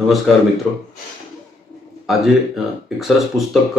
નમસ્કાર મિત્રો. આજે એક સરસ પુસ્તક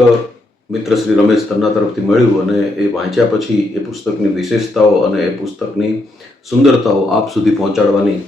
મિત્ર શ્રી રમેશ તન્ના તરફથી મળ્યું અને એ વાંચ્યા પછી એ પુસ્તકની વિશેષતાઓ અને એ પુસ્તકની સુંદરતાઓ આપ સુધી પહોંચાડવાની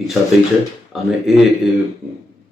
ઈચ્છા થઈ છે અને એ એ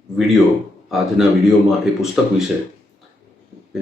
વીડિયો, આજના વિડીયોમાં એ પુસ્તક વિશે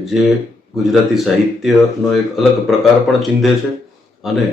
જે ગુજરાતી સાહિત્યનો એક અલગ પ્રકાર પણ ચિંધે છે અને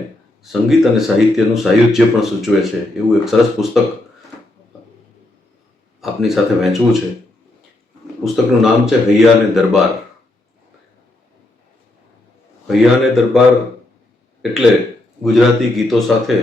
સંગીત અને સાહિત્યનું સાયુજ્ય પણ સૂચવે છે. એવું એક સરસ પુસ્તક આપની સાથે વહેંચવું છે. પુસ્તકનું નામ છે હૈયા અને દરબાર. હૈયા અને દરબાર એટલે ગુજરાતી ગીતો સાથે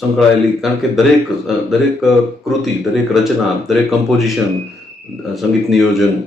સંકળાયેલી, કારણ કે દરેક દરેક કૃતિ, દરેક રચના, દરેક કમ્પોઝિશન સંગીત નિયોજન,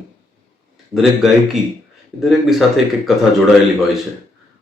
દરેક ગાયકી દરેકની સાથે એક એક કથા જોડાયેલી હોય છે.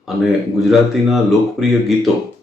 અને ગુજરાતીના લોકપ્રિય ગીતો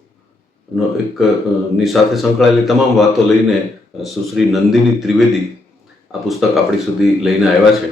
નો એક ની સાથે સંકળાયેલી તમામ વાતો લઈને સુશ્રી નંદિની ત્રિવેદી આ પુસ્તક આપણી સુધી લઈને આવ્યા છે.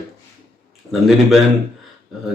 નંદિનીબેન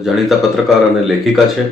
જાણીતા પત્રકાર અને લેખિકા છે.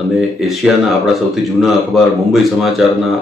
અને એશિયાના આપણા સૌથી જૂના અખબાર મુંબઈ સમાચારના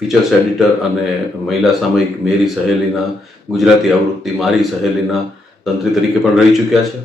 ફીચર્સ એડિટર અને મહિલા સામયિક મેરી સહેલીના, ગુજરાતી આવૃત્તિ મારી સહેલીના તંત્રી તરીકે પણ રહી ચૂક્યા છે.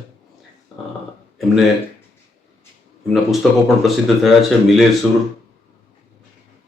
એમને, એમના પુસ્તકો પણ પ્રસિદ્ધ થયા છે. મિલે સુર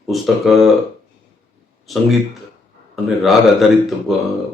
પુસ્તક, સંગીત અને રાગ આધારિત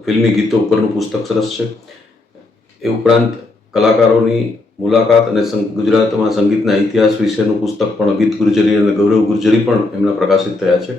ફિલ્મી ગીતો ઉપરનું પુસ્તક સરસ છે. એ ઉપરાંત કલાકારોની મુલાકાત અને ગુજરાતમાં સંગીતના ઇતિહાસ વિશેનું પુસ્તક પણ, ગીત ગુર્જરી અને ગૌરવ ગુર્જરી પણ એમના પ્રકાશિત થયા છે.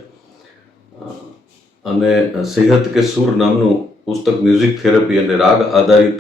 અને સેહત કે સુર નામનું પુસ્તક, મ્યુઝિક થેરપી અને રાગ આધારિત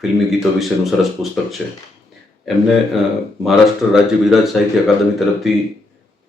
ફિલ્મી ગીતો વિશેનું સરસ પુસ્તક છે. એમને મહારાષ્ટ્ર રાજ્ય ગુજરાત સાહિત્ય અકાદમી તરફથી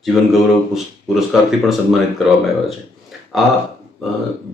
જીવન ગૌરવ પુરસ્કારથી પણ સન્માનિત કરવામાં આવ્યા છે. આ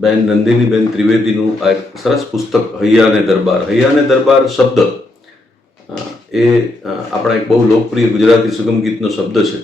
બેન નંદિની બેન ત્રિવેદીનું આ એક સરસ પુસ્તક, હૈયાને દરબાર. હૈયાને દરબાર શબ્દ એ આપણા એક બહુ લોકપ્રિય ગુજરાતી સુગમ ગીતનો શબ્દ છે.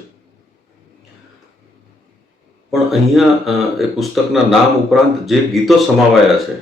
પણ અહીંયા એ પુસ્તકના નામ ઉપરાંત જે ગીતો સમાવાયા છે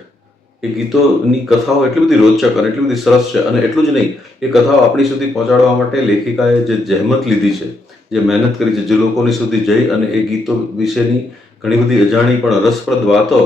એ ગીતોની કથાઓ એટલી બધી રોચક અને એટલી બધી સરસ છે અને એટલું જ નહીં, એ કથાઓ આપણી સુધી પહોંચાડવા માટે લેખિકાએ જે જહેમત લીધી છે, જે મહેનત કરી છે, જે લોકોની સુધી જઈ અને એ ગીતો વિશેની ઘણી બધી અજાણી પણ રસપ્રદ વાતો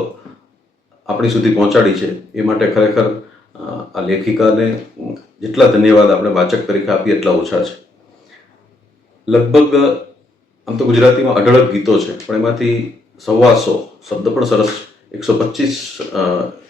આપણી સુધી પહોંચાડી છે. એ માટે ખરેખર આ લેખિકાને જેટલા ધન્યવાદ આપણે વાચક તરીકે આપીએ એટલા ઓછા છે. લગભગ, આમ તો ગુજરાતીમાં અઢળક ગીતો છે, પણ એમાંથી સવાસો શબ્દ પણ સરસ એકસો પચીસ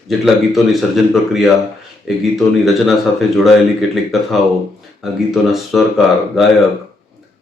જેટલા ગીતોની સર્જન પ્રક્રિયા, એ ગીતોની રચના સાથે જોડાયેલી કેટલીક કથાઓ, આ ગીતોના સ્વરકાર, ગાયક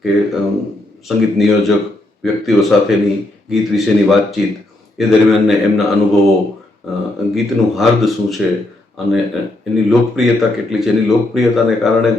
કે સંગીત નિયોજક વ્યક્તિઓ સાથેની ગીત વિશેની વાતચીત, એ દરમિયાનને એમના અનુભવો ગીતનું હાર્દ શું છે અને એની લોકપ્રિયતા કેટલી છે, એની લોકપ્રિયતાને કારણે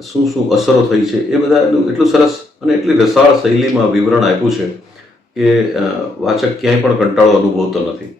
શું શું અસરો થઈ છે, એ બધાનું એટલું સરસ અને એટલી રસાળ શૈલીમાં વિવરણ આપ્યું છે. કે વાચક ક્યાંય પણ કંટાળો અનુભવતો નથી.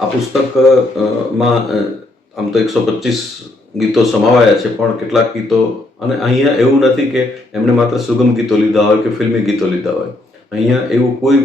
આ પુસ્તકમાં આમ તો એકસો પચીસ ગીતો સમાવાયા છે, પણ કેટલાક ગીતો, અને અહીંયા એવું નથી કે એમણે માત્ર સુગમ ગીતો લીધા હોય કે ફિલ્મી ગીતો લીધા હોય. અહીંયા એવું કોઈ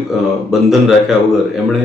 બંધન રાખ્યા વગર એમણે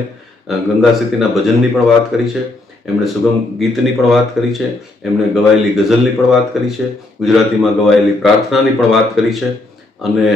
ગંગા સ્થિતિના ભજનની પણ વાત કરી છે, એમણે સુગમ ગીતની પણ વાત કરી છે, એમણે ગવાયેલી ગઝલની પણ વાત કરી છે, ગુજરાતીમાં ગવાયેલી પ્રાર્થનાની પણ વાત કરી છે, અને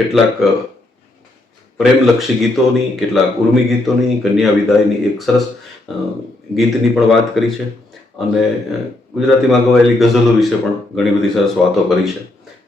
કેટલાક પ્રેમલક્ષી ગીતોની, કેટલાક ઉર્મી ગીતોની, કન્યા વિદાયની એક સરસ ગીતની પણ વાત કરી છે. અને ગુજરાતીમાં ગવાયેલી ગઝલો વિશે પણ ઘણી બધી સરસ વાતો કરી છે.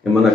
એમાંના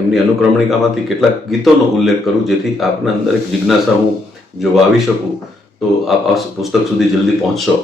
એમની અનુક્રમણિકામાંથી કેટલાક ગીતોનો ઉલ્લેખ કરું, જેથી આપના અંદર એક જિજ્ઞાસા હું જો વાવી શકું, તો આપ આ પુસ્તક સુધી જલ્દી પહોંચશો.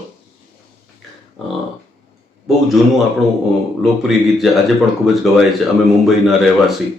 બહુ જૂનું આપણું લોકપ્રિય ગીત છે આજે પણ ખૂબ જ ગવાય છે, અમે મુંબઈના રહેવાસી.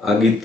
આ ગીત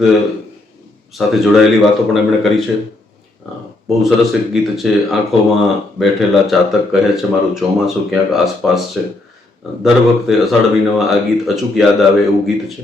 સાથે જોડાયેલી વાતો પણ એમણે કરી છે. બહુ સરસ એક ગીત છે, આંખોમાં બેઠેલા ચાતક કહે છે મારું ચોમાસું, ક્યાંક આસપાસ છે. દર વખતે અષાઢ મહિનામાં આ ગીત અચૂક યાદ આવે એવું ગીત છે.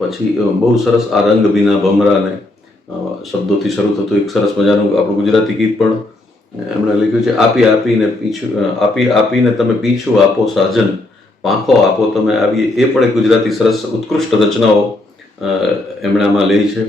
પછી બહુ સરસ આ રંગ વિના ભમરાને શબ્દોથી શરૂ થતું એક સરસ મજાનું આપણું ગુજરાતી ગીત પણ એમણે લખ્યું છે, આપી આપીને પીછું આપી આપીને તમે પીછું આપો સાજન, પાંખો આપો તમે આવી એ પણ એક ગુજરાતી સરસ ઉત્કૃષ્ટ રચનાઓ એમણે આમાં લઈ છે.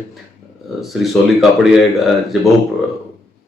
શ્રી સોલી કાપડિયાએ જે બહુ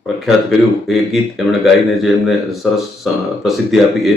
પ્રખ્યાત કર્યું એ ગીત એમણે ગાઈને જે એમને સરસ પ્રસિદ્ધિ આપી એ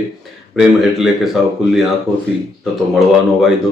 પ્રેમ એટલે કે સાવ ખુલ્લી આંખોથી થતો મળવાનો વાયદો.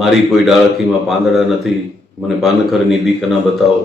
મારી કોઈ ડાળખીમાં પાંદડા નથી, મને પાનખરની બીક ના બતાવો.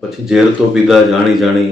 પછી ઝેર તો પીધા જાણી જાણી,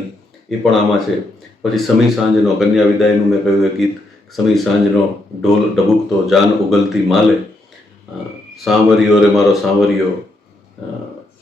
એ પણ આમાં છે. પછી સમી સાંજનો કન્યા વિદાયનું મેં કહ્યું એ ગીત, સમી સાંજનો ઢોલ ડબુકતો જાન ઉગલતી માલે. સાંવરિયો રે મારો સાંવરિયો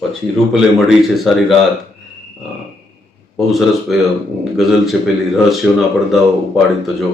પછી રૂપલે મળી છે સારી રાત. બહુ સરસ ગઝલ છે પેલી, રહસ્યોના પડદાઓ ઉપાડી તો જો.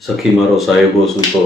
સખી મારો સાહેબો સૂતો.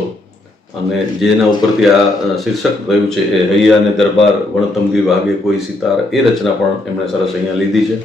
અને જેના ઉપરથી આ શીર્ષક રહ્યું છે એ, હૈયાને દરબાર વણતમગી વાગે કોઈ સિતાર એ રચના પણ એમણે સરસ અહીંયા લીધી છે.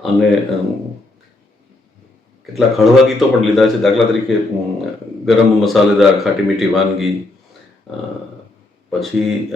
અને કેટલાક હળવા ગીતો પણ લીધા છે. દાખલા તરીકે ગરમ મસાલેદાર ખાટી મીઠી વાનગી પછી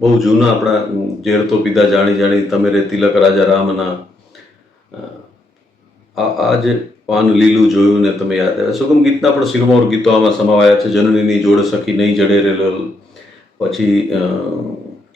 બહુ જૂના આપણા ઝેર તો પીધા જાણી જાણી તમે રે તિલક રાજા રામના આ જે પાન લીલું જોયું ને તમે યાદ આવે સુગમ ગીતના પણ સિરમોર ગીતો આમાં સમાવાયા છે? જનનીની જોડ સખી નહીં જડે રે લલ. પછી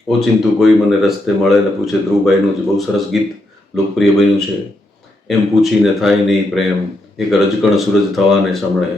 ઓચિંતું કોઈ મને રસ્તે મળે ને પૂછે ધ્રુવભાઈનું જ બહુ સરસ ગીત લોકપ્રિય બન્યું છે. એમ પૂછીને થાય નહીં પ્રેમ. એક રજકણ સૂરજ થવાને સમણે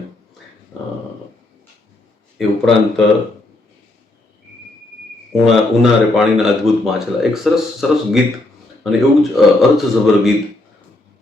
એ ઉપરાંત ઉણા, ઉનારે પાણીના અદ્ભુત માછલા. એક સરસ સરસ ગીત અને એવું જ અર્થસભર ગીત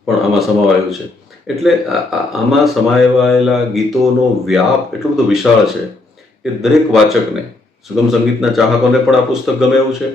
પણ આમાં સમાવાયું છે. એટલે આમાં સમાવાયેલા ગીતોનો વ્યાપ એટલો બધો વિશાળ છે કે દરેક વાચકને, સુગમ સંગીતના ચાહકોને પણ આ પુસ્તક ગમે એવું છે.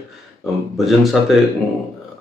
ભજન સાથે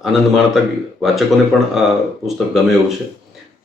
આનંદ માણતા વાચકોને પણ આ પુસ્તક ગમે એવું છે.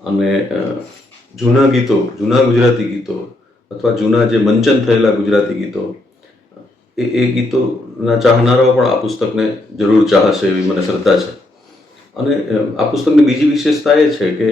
અને જૂના ગીતો, જૂના ગુજરાતી ગીતો અથવા જૂના જે મંચન થયેલા ગુજરાતી ગીતો એ એ ગીતોના ચાહનારાઓ પણ આ પુસ્તકને જરૂર ચાહશે એવી મને શ્રદ્ધા છે. અને આ પુસ્તકની બીજી વિશેષતા એ છે કે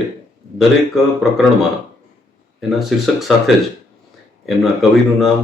દરેક પ્રકરણમાં એના શીર્ષક સાથે જ એમના કવિનું નામ,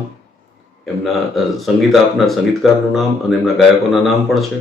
એમના સંગીત આપનાર સંગીતકારનું નામ અને એમના ગાયકોના નામ પણ છે.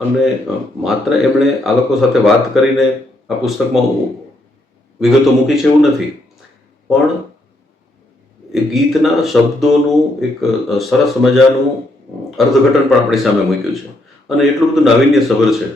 અને માત્ર એમણે આ લોકો સાથે વાત કરીને આ પુસ્તકમાં વિગતો મૂકી છે એવું નથી. પણ એ ગીતના શબ્દોનું એક સરસ મજાનું અર્થઘટન પણ આપણી સામે મૂક્યું છે. અને એટલું બધું નાવીન્ય સભર છે.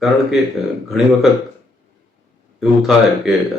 કારણ કે ઘણી વખત એવું થાય કે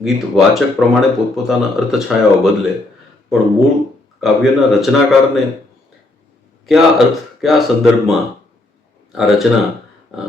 ગીત વાચક પ્રમાણે પોતપોતાના અર્થ છાયાઓ બદલે, પણ મૂળ કાવ્યના રચનાકારને કયા અર્થ, કયા સંદર્ભમાં આ રચના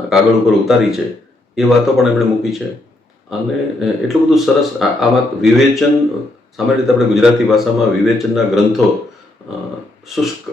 કાગળ ઉપર ઉતારી છે, એ વાતો પણ એમણે મૂકી છે. અને એટલું બધું સરસ આ- વાત વિવેચન સામાન્ય રીતે આપણે ગુજરાતી ભાષામાં વિવેચનના ગ્રંથો શુષ્ક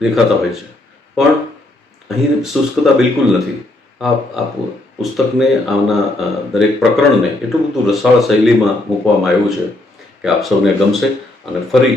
દેખાતા હોય છે. પણ અહીં શુષ્કતા બિલકુલ નથી. આ આ પુસ્તકને, આના દરેક પ્રકરણને એટલું બધું રસાળ શૈલીમાં મૂકવામાં આવ્યું છે કે આપ સૌને ગમશે અને ફરી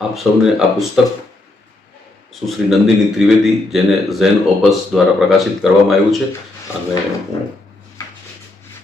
આપ સૌને આ પુસ્તક સુશ્રી નંદિની ત્રિવેદી જેને ઝેન ઓપસ દ્વારા પ્રકાશિત કરવામાં આવ્યું છે. અને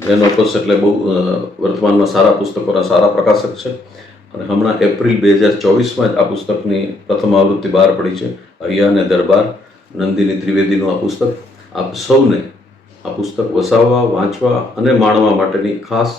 ઝેન ઓપસ એટલે બહુ વર્તમાનમાં સારા પુસ્તકોના સારા પ્રકાશક છે. અને હમણાં એપ્રિલ બે હજાર ચોવીસમાં જ આ પુસ્તકની પ્રથમ આવૃત્તિ બહાર પડી છે, અહીંયા અને દરબાર, નંદિની ત્રિવેદીનું આ પુસ્તક. આપ સૌને આ પુસ્તક વસાવવા, વાંચવા અને માણવા માટેની ખાસ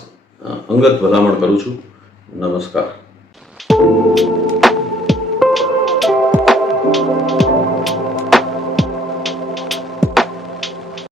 અંગત ભલામણ કરું છું. નમસ્કાર.